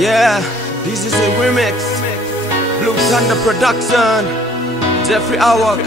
Yeah, this is a remix. Blue Thunder Production. Jeffrey Awak,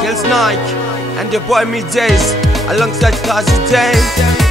Kills Nike, and your boy Mijayz, alongside Kazi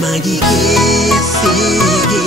magiging sige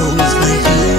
Always my hero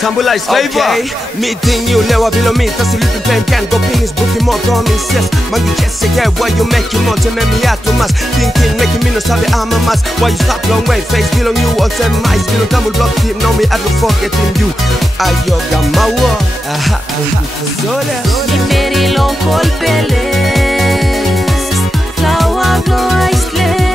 Tambula is flavor. Okay. Meeting you lewa below me That's a little plan can go penis booking more promise Yes, man you just say yeah Why you make you want to make me out to mass? Thinking making me no sabe I'm a mass. Why you stop long way? Face below you All them mice below tumble block team Know me I don't forgetting you. Ayoga mawa Aha, aha, Sole Nimeri long call pele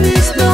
promise no